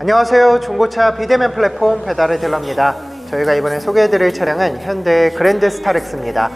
안녕하세요. 중고차 비대면 플랫폼 배달의 딜러입니다. 저희가 이번에 소개해드릴 차량은 현대 그랜드 스타렉스입니다.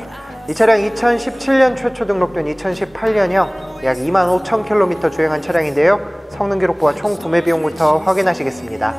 이 차량 2017년 최초 등록된 2018년형 약 25,000km 주행한 차량인데요. 성능 기록부와 총 구매 비용부터 확인하시겠습니다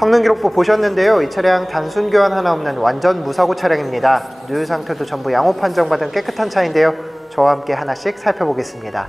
성능 기록부 보셨는데요. 이 차량 단순 교환 하나 없는 완전 무사고 차량입니다. 누유 상태도 전부 양호 판정받은 깨끗한 차인데요. 저와 함께 하나씩 살펴보겠습니다.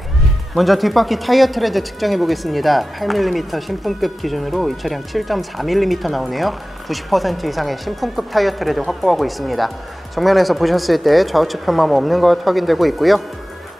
먼저 뒷바퀴 타이어 트레드 측정해 보겠습니다. 8mm 신품급 기준으로 이 차량 7.4mm 나오네요. 90% 이상의 신품급 타이어 트레드 확보하고 있습니다. 정면에서 보셨을 때 좌우측 편마모 없는 것 확인되고 있고요.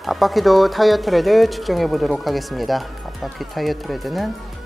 앞바퀴도 타이어 트레드 측정해 보도록 하겠습니다. 앞바퀴 타이어 트레드는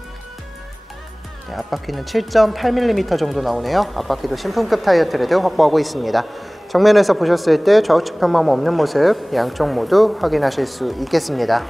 네, 앞바퀴는 7.8mm 정도 나오네요. 앞바퀴도 신품급 타이어 트레드 확보하고 있습니다. 정면에서 보셨을 때 좌우측 편마모 없는 모습 양쪽 모두 확인하실 수 있겠습니다.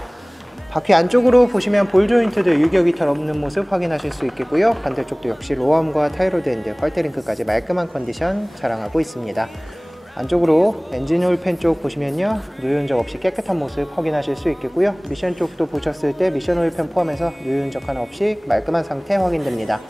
바퀴 안쪽으로 보시면 볼 조인트도 유격 이탈 없는 모습 확인하실 수 있겠고요. 반대쪽도 역시 로암과 타이로드 엔드, 활테링크까지 말끔한 컨디션 자랑하고 있습니다. 안쪽으로 엔진 오일 팬쪽 보시면요. 누유 흔적 없이 깨끗한 모습 확인하실 수 있겠고요. 미션 쪽도 보셨을 때 미션 오일 팬 포함해서 누유 흔적 하나 없이 말끔한 상태 확인됩니다.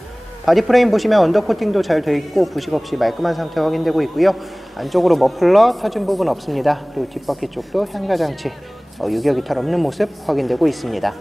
바디 프레임 보시면 under coating도 잘 되어 있고 부식 없이 말끔한 상태 확인되고 있고요. 안쪽으로 머플러 터진 부분 없습니다. 그리고 뒷바퀴 쪽도 현가 장치 어, 유격 이탈 없는 모습 확인되고 있습니다.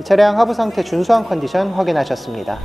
이 차량 하부 상태 준수한 컨디션 확인하셨습니다.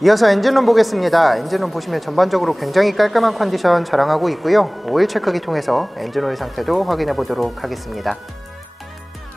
이어서 엔진룸 보겠습니다. 엔진룸 보시면 전반적으로 굉장히 깔끔한 컨디션 자랑하고 있고요. 오일 체크기 통해서 엔진 오일 상태도 확인해 보도록 하겠습니다.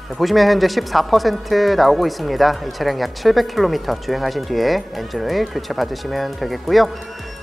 네, 보시면 현재 14% 나오고 있습니다. 이 차량 약 700km 주행하신 뒤에 엔진 오일 교체 받으시면 되겠고요.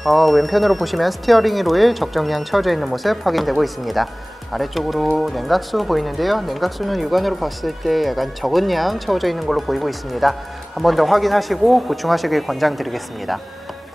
어, 왼편으로 보시면 steering wheel 오일 적정량 채워져 있는 모습 확인되고 있습니다. 아래쪽으로 냉각수 보이는데요. 냉각수는 육안으로 봤을 때 약간 적은 양 채워져 있는 걸로 보이고 있습니다. 한 번 더 확인하시고 보충하시길 권장드리겠습니다.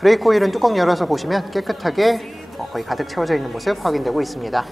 브레이크 오일은 뚜껑 열어서 보시면 깨끗하게 어, 거의 가득 채워져 있는 모습 확인되고 있습니다.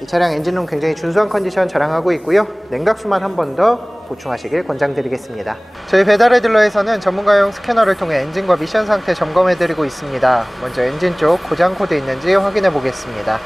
이 차량 엔진룸 굉장히 준수한 컨디션 자랑하고 있고요. 냉각수만 한 번 더 보충하시길 권장드리겠습니다. 저희 배달의 딜러에서는 전문가용 스캐너를 통해 엔진과 미션 상태 점검해드리고 있습니다. 먼저 엔진 쪽 고장 코드 있는지 확인해 보겠습니다.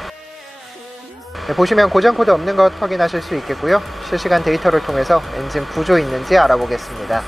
네, 보시면 고장 코드 없는 것 확인하실 수 있겠고요. 실시간 데이터를 통해서 엔진 부조 있는지 알아보겠습니다.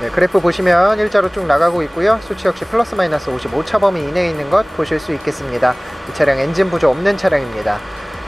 네, 그래프 보시면 일자로 쭉 나가고 있고요. 수치 역시 플러스 마이너스 5 오차 범위 이내에 있는 것 보실 수 있겠습니다. 이 차량 엔진 부조 없는 차량입니다.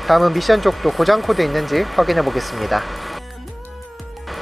다음은 미션 쪽도 고장 코드 있는지 확인해 보겠습니다.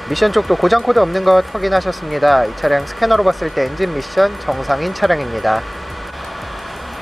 미션 쪽도 고장 코드 없는 것 확인하셨습니다. 이 차량 스캐너로 봤을 때 엔진 미션 정상인 차량입니다.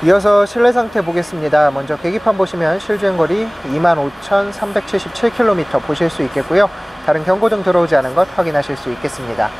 이어서 실내 상태 보겠습니다. 먼저 계기판 보시면 실주행 거리 25,377km 보실 수 있겠고요. 다른 경고등 들어오지 않은 것 확인하실 수 있겠습니다.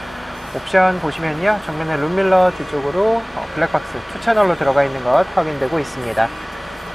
옵션 보시면요. 정면에 룸미러 뒤쪽으로 어, 블랙박스 2채널로 들어가 있는 것 확인되고 있습니다.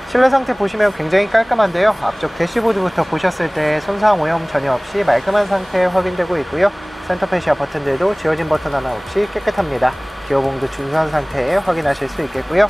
실내 상태 보시면 굉장히 깔끔한데요. 앞쪽 대시보드부터 보셨을 때 손상 오염 전혀 없이 말끔한 상태 확인되고 있고요. center fascia 버튼들도 지워진 버튼 하나 없이 깨끗합니다. 기어봉도 준수한 상태 확인하실 수 있겠고요.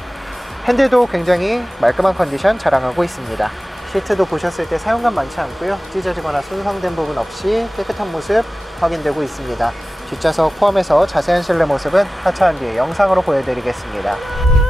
핸들도 굉장히 말끔한 컨디션 자랑하고 있습니다. 시트도 보셨을 때 사용감 많지 않고요. 찢어지거나 손상된 부분 없이 깨끗한 모습 확인되고 있습니다. 뒷좌석 포함해서 자세한 실내 모습은 하차한 뒤에 영상으로 보여드리겠습니다.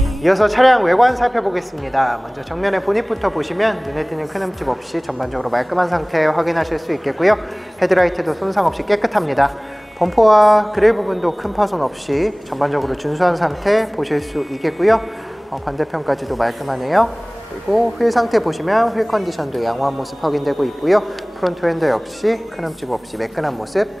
이어서 차량 외관 살펴보겠습니다. 먼저 정면의 보닛부터 보시면 눈에 띄는 큰 흠집 없이 전반적으로 말끔한 상태 확인하실 수 있겠고요. 헤드라이트도 손상 없이 깨끗합니다. 범퍼와 그릴 부분도 큰 파손 없이 전반적으로 준수한 상태 보실 수 있겠고요. 어, 반대편까지도 말끔하네요. 그리고 휠 상태 보시면 휠 컨디션도 양호한 모습 확인되고 있고요. front fender 역시 큰 흠집 없이 매끈한 모습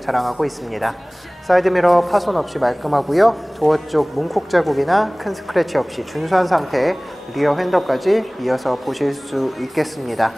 자랑하고 있습니다. 사이드미러 파손 없이 말끔하고요. 도어 쪽 문콕 자국이나 큰 스크래치 없이 준수한 상태의 rear fender까지 이어서 보실 수 있겠습니다.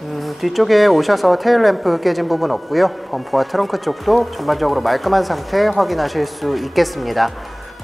음, 뒤쪽에 오셔서 tail lamp 깨진 부분 없고요. 범퍼와 트렁크 쪽도 전반적으로 말끔한 상태 확인하실 수 있겠습니다.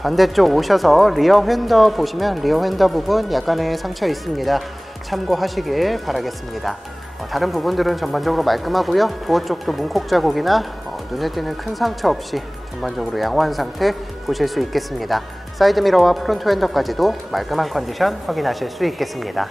반대쪽 오셔서 rear fender 보시면 rear fender 부분 약간의 상처 있습니다. 참고하시길 바라겠습니다. 어, 다른 부분들은 전반적으로 말끔하고요. 도어 쪽도 문콕 자국이나 어, 눈에 띄는 큰 상처 없이 전반적으로 양호한 상태 보실 수 있겠습니다. 사이드 미러와 front fender까지도 말끔한 컨디션 확인하실 수 있겠습니다.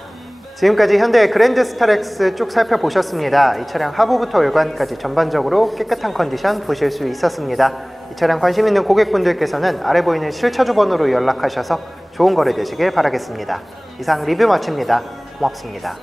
지금까지 현대 그랜드 스타렉스 쭉 살펴보셨습니다. 이 차량 하부부터 외관까지 전반적으로 깨끗한 컨디션 보실 수 있었습니다. 이 차량 관심 있는 고객분들께서는 아래 보이는 실차주 번호로 연락하셔서 좋은 거래 되시길 바라겠습니다. 이상 리뷰 마칩니다. 고맙습니다.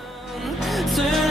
Turn